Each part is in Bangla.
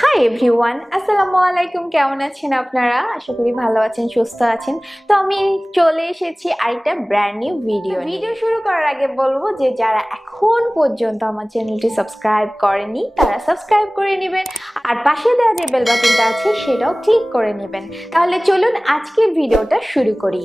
হাই এভরিওয়ান আসসালামু আলাইকুম কেমন আছেন আপনারা? আশা করি ভালো আছেন, সুস্থ আছেন। তো আমি চলে এসেছি আরেকটা ব্র্যান্ড নিউ ভিডিও ভিডিও শুরু করার আগে বলব যে, যারা এখন পর্যন্ত আমার চ্যানেলটি সাবস্ক্রাইব করেনি, তারা সাবস্ক্রাইব করে নেবেন। আর পাশে দেওয়া যে বেল বাটনটা আছে, সেটাও ক্লিক করে নেবেন। তাহলে চলুন আজকের ভিডিওটা শুরু করি।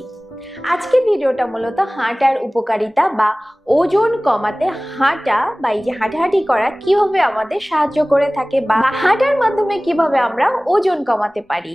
আজকের ভিডিওটা মূলত হাঁটার উপকারিতা বা ওজন কমাতে হাঁটা বা এই যে হাঁটাহাঁটি করা কীভাবে আমাদের সাহায্য করে থাকে বা হাঁটার মাধ্যমে কীভাবে আমরা ওজন কমাতে পারি।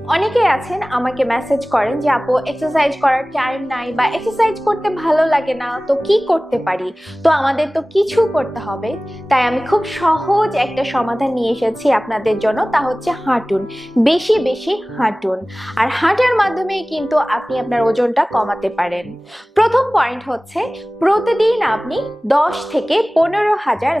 অনেকে আছেন, আমাকে মেসেজ করেন যে, আপু এক্সারসাইজ করার টাইম নাই বা এক্সারসাইজ করতে ভালো লাগে না, তো কি করতে পারি? তো আমাদের তো কিছু করতে হবে। তাই আমি খুব সহজ একটা সমাধান নিয়ে এসেছি আপনাদের জন্য, তা হচ্ছে হাঁটুন। বেশি বেশি হাঁটুন। আর হাঁটার মাধ্যমেই কিন্তু আপনি আপনার ওজনটা কমাতে পারেন। প্রথম পয়েন্ট হচ্ছে, প্রতিদিন আপনি দশ থেকে পনেরো হাজার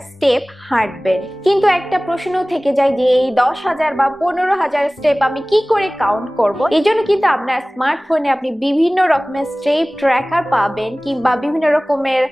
স্টেপ হাঁটবেন। কিন্তু একটা প্রশ্ন থেকে যায় যে, এই দশ হাজার বা পনেরো হাজার স্টেপ আমি কি করে কাউন্ট করব। এই জন্য কিন্তু আপনার স্মার্টফোনে আপনি বিভিন্ন রকমের স্টেপ ট্র্যাকার পাবেন কিংবা বিভিন্ন রকমের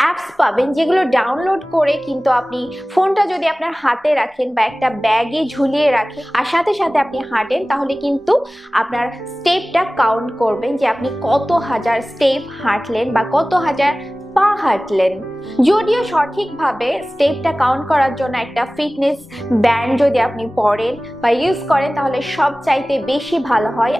অ্যাপস পাবেন যেগুলো ডাউনলোড করে কিন্তু আপনি ফোনটা যদি আপনার হাতে রাখেন বা একটা ব্যাগে ঝুলিয়ে রাখেন আর সাথে সাথে আপনি হাঁটেন, তাহলে কিন্তু আপনার স্টেপটা কাউন্ট করবেন যে আপনি কত হাজার স্টেপ হাঁটলেন বা কত হাজার পা হাঁটলেন। যদিও সঠিকভাবে স্টেপটা কাউন্ট করার জন্য একটা ফিটনেস ব্যান্ড যদি আপনি পরেন বা ইউজ করেন, তাহলে সব চাইতে বেশি ভালো হয়।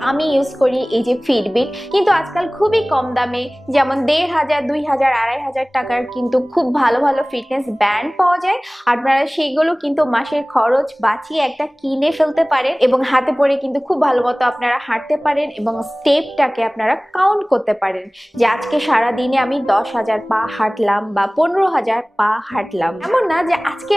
আমি ইউজ করি এই যে ফিটবিট কিন্তু আজকাল খুবই কম দামে, যেমন দেড় হাজার, দুই হাজার, আড়াই হাজার টাকার কিন্তু খুব ভালো ভালো ফিটনেস ব্যান্ড পাওয়া যায়। আপনারা সেইগুলো কিন্তু মাসের খরচ বাঁচিয়ে একটা কিনে ফেলতে পারেন এবং হাতে পরে কিন্তু খুব ভালো মতো আপনারা হাঁটতে পারেন এবং স্টেপটাকে আপনারা কাউন্ট করতে পারেন। যে আজকে সারা দিনে আমি দশ হাজার পা হাঁটলাম বা পনেরো হাজার পা হাঁটলাম। এমন না যে আজকে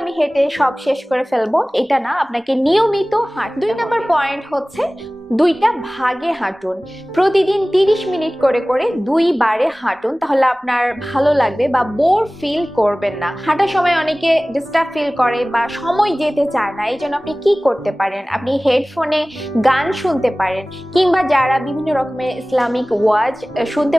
আমি হেঁটে সব শেষ করে ফেলব এটা না আপনাকে নিয়মিত হাঁট দুই নম্বর পয়েন্ট হচ্ছে দুইটা ভাগে হাঁটুন। প্রতিদিন তিরিশ মিনিট করে করে দুই বারে হাঁটুন, তাহলে আপনার ভালো লাগবে বা বোর ফিল করবেন না। হাঁটার সময় অনেকে ডিস্টার্ব ফিল করে বা সময় যেতে চায় না এই জন্য আপনি কি করতে পারেন? আপনি হেডফোনে গান শুনতে পারেন, কিংবা যারা বিভিন্ন রকমের ইসলামিক ওয়াজ শুনতে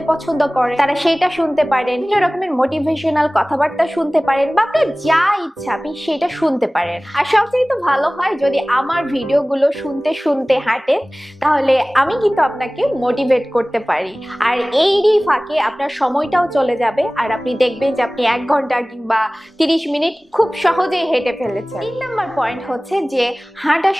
পছন্দ করে, তারা সেটা শুনতে পারেন, বিভিন্ন রকমের মোটিভেশনাল কথাবার্তা শুনতে পারেন, বা আপনার যা ইচ্ছা আপনি সেটা শুনতে পারেন। আর সবচেয়ে তো ভালো হয় যদি আমার ভিডিওগুলো শুনতে শুনতে হাঁটেন তাহলে আমি কিন্তু আপনাকে মোটিভেট করতে পারি। আর এইরই ফাঁকে আপনার সময়টাও চলে যাবে আর আপনি দেখবেন যে আপনি এক ঘণ্টা কিংবা তিরিশ মিনিট খুব সহজেই হেঁটে ফেলেছেন। তিন নম্বর পয়েন্ট হচ্ছে যে হাঁটার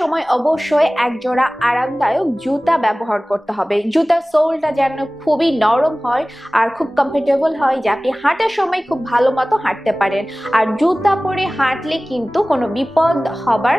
সময় অবশ্যই এক জোড়া আরামদায়ক জুতা ব্যবহার করতে হবে। জুতার সোলটা যেন খুবই নরম হয় আর খুব কমফোর্টেবল হয় যে আপনি হাঁটার সময় খুব ভালো মতো হাঁটতে পারেন। আর জুতা পরে হাঁটলে কিন্তু কোনো বিপদ হবার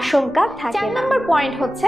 আশঙ্কা থাকে চার নম্বর পয়েন্ট হচ্ছে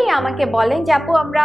অনেকেই আমাকে বলেন যে, আপু, আমরা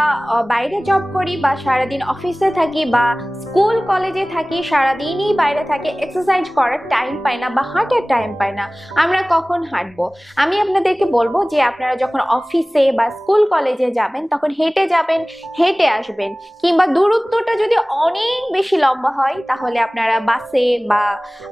বাইরে জব করি বা সারাদিন অফিসে থাকি বা স্কুল কলেজে থাকি, সারাদিনই বাইরে থাকি এক্সারসাইজ করার টাইম পাই না বা হাঁটার টাইম পাই না। আমরা কখন হাঁটবো? আমি আপনাদেরকে বলব যে, আপনারা যখন অফিসে বা স্কুল কলেজে যাবেন, তখন হেঁটে যাবেন, হেঁটে আসবেন। কিংবা দূরত্বটা যদি অনেক বেশি লম্বা হয়, তাহলে আপনারা বাসে বা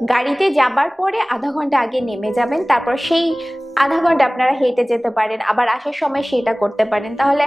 গাড়িতে যাবার পরে আধা ঘণ্টা আগে নেমে যাবেন। তারপর সেই আধা ঘণ্টা আপনারা হেঁটে যেতে পারেন, আবার আসার সময় সেটা করতে পারেন। তাহলে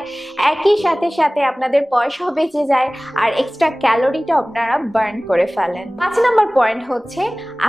একই সাথে সাথে আপনাদের পয়সাও বেঁচে যায় আর এক্সট্রা ক্যালোরিটা আপনারা বার্ন করে ফেলেন। পাঁচ নম্বর পয়েন্ট হচ্ছে,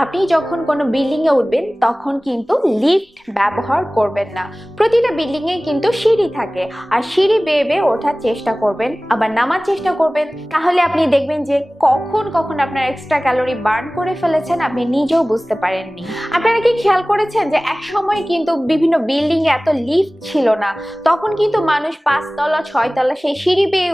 আপনি যখন কোনো বিল্ডিংয়ে উঠবেন, তখন কিন্তু লিফট ব্যবহার করবেন না। প্রতিটা বিল্ডিংয়ে কিন্তু সিঁড়ি থাকে, আর সিঁড়ি বেয়ে বেয়ে ওঠার চেষ্টা করবেন, আবার নামার চেষ্টা করবেন। তাহলে আপনি দেখবেন যে কখন কখন আপনার এক্সট্রা ক্যালোরি বার্ন করে ফেলেছেন, আপনি নিজেও বুঝতে পারেননি। আপনারা কি খেয়াল করেছেন যে এক সময় কিন্তু বিভিন্ন বিল্ডিং এত লিফট ছিল না। তখন কিন্তু মানুষ পাঁচতলা, ছয়তলা সেই সিঁড়ি বেয়ে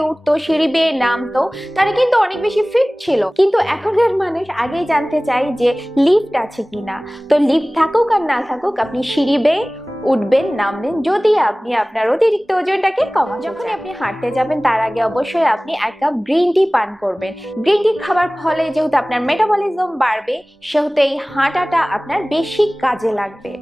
উঠতো, সিঁড়ি বেয়ে নামতো, তারা কিন্তু অনেক বেশি ফিট ছিল। কিন্তু এখনকার মানুষ আগেই জানতে চাই যে লিফট আছে কিনা। তো লিফট থাকুক আর না থাকুক, আপনি সিঁড়ি বেয়ে উঠবেন নামবেন যদি আপনি আপনার অতিরিক্ত ওজনটাকে কমান যখন আপনি হাঁটতে যাবেন, তার আগে অবশ্যই আপনি এক কাপ গ্রিন টি পান করবেন। গ্রিন টি খাবার ফলে যেহেতু আপনার মেটাবলিজম বাড়বে, সেহেতু এই হাঁটাটা আপনার বেশি কাজে লাগবে।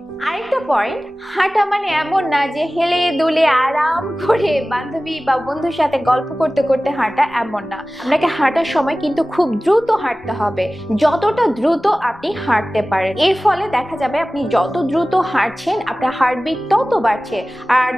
আরেকটা পয়েন্ট হাঁটা মানে এমন না যে হেলে দুলে আরাম করে বান্ধবী বা বন্ধুর সাথে গল্প করতে করতে হাঁটা এমন না। আপনাকে হাঁটার সময় কিন্তু খুব দ্রুত হাঁটতে হবে। যতটা দ্রুত আপনি হাঁটতে পারেন। এর ফলে দেখা যাবে আপনি যত দ্রুত হাঁটছেন, আপনার হার্টবিট তত বাড়ছে। আর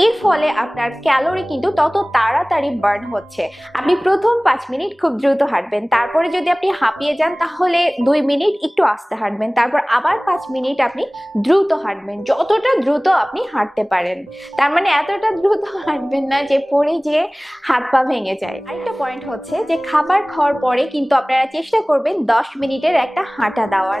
এর ফলে আপনার ক্যালোরি কিন্তু তত তাড়াতাড়ি বার্ন হচ্ছে। আপনি প্রথম পাঁচ মিনিট খুব দ্রুত হাঁটবেন, তারপরে যদি আপনি হাঁপিয়ে যান তাহলে দুই মিনিট একটু আস্তে হাঁটবেন, তারপর আবার পাঁচ মিনিট আপনি দ্রুত হাঁটবেন, যতটা দ্রুত আপনি হাঁটতে পারেন। তার মানে এতটা দ্রুত হাঁটবেন না যে পড়ে যেয়ে হাত পা ভেঙে যায়। আরেকটা পয়েন্ট হচ্ছে যে খাবার খাওয়ার পরে কিন্তু আপনারা চেষ্টা করবেন দশ মিনিটের একটা হাঁটা দেওয়ার।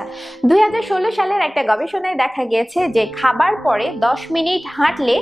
দুই হাজার ষোলো সালের একটা গবেষণায় দেখা গিয়েছে যে খাবার পরে দশ মিনিট হাঁটলে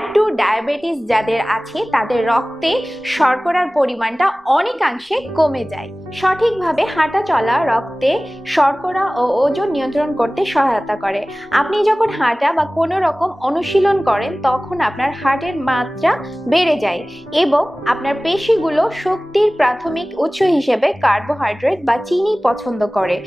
টাইপ টু ডায়াবেটিস যাদের আছে তাদের রক্তে শর্করার পরিমাণটা অনেকাংশে কমে যায়। সঠিকভাবে হাঁটা চলা, রক্তে শর্করা ও ওজন নিয়ন্ত্রণ করতে সহায়তা করে। আপনি যখন হাঁটা বা কোনো রকম অনুশীলন করেন, তখন আপনার হার্টের মাত্রা বেড়ে যায় এবং আপনার পেশিগুলো শক্তির প্রাথমিক উৎস হিসেবে কার্বোহাইড্রেট বা চিনি পছন্দ করে।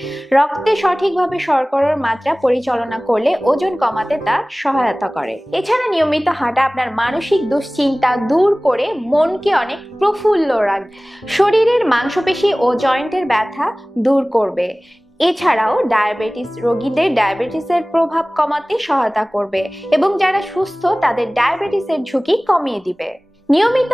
রক্তে সঠিকভাবে শর্করার মাত্রা পরিচালনা করলে ওজন কমাতে তা সহায়তা করে। এছাড়া নিয়মিত হাঁটা আপনার মানসিক দুশ্চিন্তা দূর করে মনকে অনেক প্রফুল্ল রাখবে শরীরের মাংসপেশি ও জয়েন্টের ব্যথা দূর করবে। এছাড়াও ডায়াবেটিস রোগীদের ডায়াবেটিসের প্রভাব কমাতে সহায়তা করবে এবং যারা সুস্থ, তাদের ডায়াবেটিসের ঝুঁকি কমিয়ে দিবে। নিয়মিত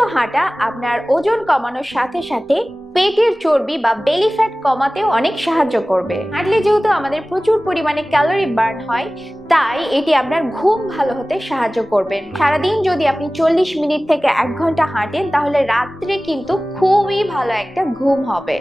হাঁটা আপনার ওজন কমানোর সাথে সাথে পেটের চর্বি বা বেলি ফ্যাট কমাতেও অনেক সাহায্য করবে। হাঁটলে যেহেতু আমাদের প্রচুর পরিমাণে ক্যালোরি বার্ন হয়, তাই এটি আপনার ঘুম ভালো হতে সাহায্য করবেন সারাদিন যদি আপনি চল্লিশ মিনিট থেকে এক ঘণ্টা হাঁটেন, তাহলে রাত্রে কিন্তু খুবই ভালো একটা ঘুম হবে।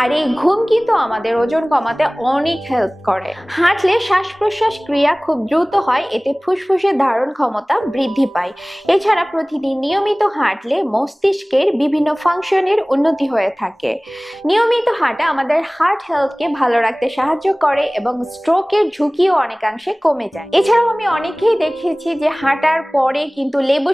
আর এই ঘুম কিন্তু আমাদের ওজন কমাতে অনেক হেল্প করে। হাঁটলে শ্বাস প্রশ্বাস ক্রিয়া খুব দ্রুত হয়, এতে ফুসফুসের ধারণ ক্ষমতা বৃদ্ধি পায়। এছাড়া প্রতিদিন নিয়মিত হাঁটলে মস্তিষ্কের বিভিন্ন ফাংশনের উন্নতি হয়ে থাকে। নিয়মিত হাঁটা আমাদের হার্ট হেলথকে ভালো রাখতে সাহায্য করে এবং স্ট্রোকের ঝুঁকিও অনেকাংশে কমে যায়। এছাড়াও আমি অনেকেই দেখেছি যে হাঁটার পরে কিন্তু লেবু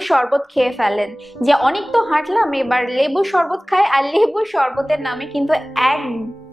শরবত খেয়ে ফেলেন। যে অনেক তো হাঁটলাম, এবার লেবু শরবত খায় আর লেবু শরবতের নামে কিন্তু এক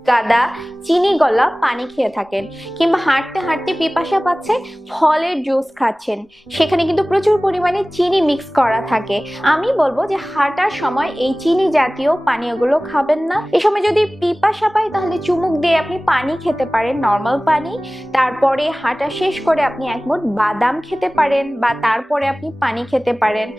গাদা, চিনি গলা, পানি খেয়ে থাকেন কিংবা হাঁটতে হাঁটতে পিপাসা পাচ্ছে, ফলের জুস খাচ্ছেন। সেখানে কিন্তু প্রচুর পরিমাণে চিনি মিক্স করা থাকে। আমি বলব যে হাঁটার সময় এই চিনি জাতীয় পানীয়গুলো খাবেন না। এ সময় যদি পিপাসা পায়, তাহলে চুমুক দিয়ে আপনি পানি খেতে পারেন নর্মাল পানি। তারপরে হাঁটা শেষ করে আপনি এক মুঠ বাদাম খেতে পারেন বা তারপরে আপনি পানি খেতে পারেন।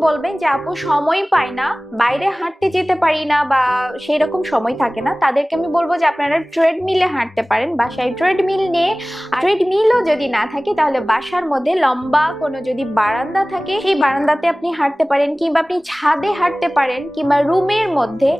বলবেন যে, আপু, সময় পাই না। বাইরে হাঁটতে যেতে পারি না বা সেই রকম সময় থাকে না। তাদেরকে আমি বলব যে আপনারা ট্রেডমিলে হাঁটতে পারেন, বাসায় ট্রেডমিল নিয়ে। আর ট্রেডমিলও যদি না থাকে, তাহলে বাসার মধ্যে লম্বা কোনো যদি বারান্দা থাকে, সেই বারান্দাতে আপনি হাঁটতে পারেন, কিংবা আপনি ছাদে হাঁটতে পারেন, কিংবা রুমের মধ্যে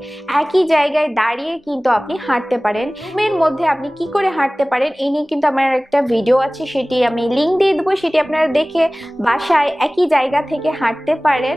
একই জায়গায় দাঁড়িয়ে কিন্তু আপনি হাঁটতে পারেন। রুমের মধ্যে আপনি কি করে হাঁটতে পারেন এই নিয়ে কিন্তু আমার একটা ভিডিও আছে, সেটি আমি লিঙ্ক দিয়ে দেবো, সেটি আপনারা দেখে বাসায় একই জায়গা থেকে হাঁটতে পারেন।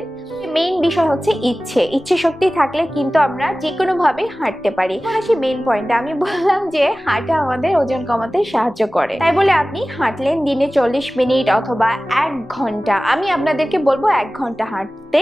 মেইন বিষয় হচ্ছে ইচ্ছে। ইচ্ছে শক্তি থাকলে কিন্তু আমরা যে কোনোভাবে হাঁটতে পারি। আসি মেইন পয়েন্ট আমি বললাম যে হাঁটা আমাদের ওজন কমাতে সাহায্য করে। তাই বলে আপনি হাঁটলেন দিনে চল্লিশ মিনিট অথবা এক ঘণ্টা। আমি আপনাদেরকে বলব এক ঘণ্টা হাঁটতে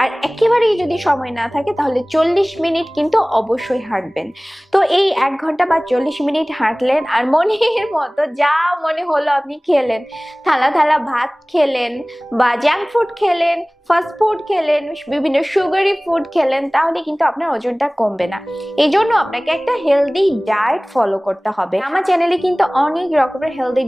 আর একেবারেই যদি সময় না থাকে, তাহলে চল্লিশ মিনিট কিন্তু অবশ্যই হাঁটবেন। তো এই এক ঘণ্টা বা চল্লিশ মিনিট হাঁটলেন আর মনের মতো যা মনে হলো আপনি খেলেন। থালা থালা ভাত খেলেন বা জাঙ্ক ফুড খেলেন ফাস্ট ফুড খেলেন, বিভিন্ন সুগারি ফুড খেলেন, তাহলে কিন্তু আপনার ওজনটা কমবে না। এই জন্য আপনাকে একটা হেলদি ডায়েট ফলো করতে হবে। আমার চ্যানেলে কিন্তু অনেক রকমের হেলদি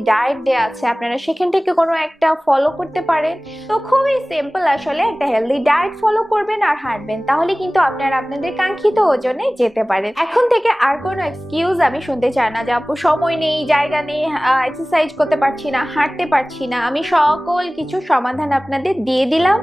ডায়েট দেওয়া আছে। আপনারা সেখান থেকে কোনো একটা ফলো করতে পারেন। তো খুবই সিম্পল আসলে একটা হেলদি ডায়েট ফলো করবেন আর হাঁটবেন, তাহলে কিন্তু আপনারা আপনাদের কাঙ্ক্ষিত ওজনে যেতে পারেন। এখন থেকে আর কোনো এক্সকিউজ আমি শুনতে চাই না যে, আপু, সময় নেই, জায়গা নেই এক্সারসাইজ করতে পারছি না, হাঁটতে পারছি না। আমি সকল কিছু সমাধান আপনাদের দিয়ে দিলাম।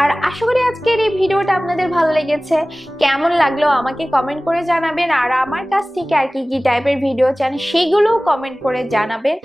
আর আশা করি আজকের এই ভিডিওটা আপনাদের ভালো লেগেছে। কেমন লাগল আমাকে কমেন্ট করে জানাবেন। আর আমার কাছ থেকে আর কি কি টাইপের ভিডিও চান সেগুলোও কমেন্ট করে জানাবেন।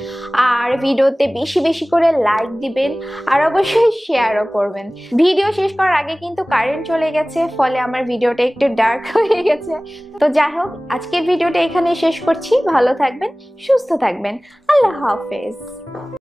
আর ভিডিওতে বেশি বেশি করে লাইক দিবেন। আর অবশ্যই শেয়ারও করবেন। ভিডিও শেষ করার আগে কিন্তু কারেন্ট চলে গেছে, ফলে আমার ভিডিওটা একটু ডার্ক হয়ে গেছে। তো যাই হোক, আজকের ভিডিওটা এখানে শেষ করছি। ভালো থাকবেন, সুস্থ থাকবেন। আল্লাহ হাফেজ।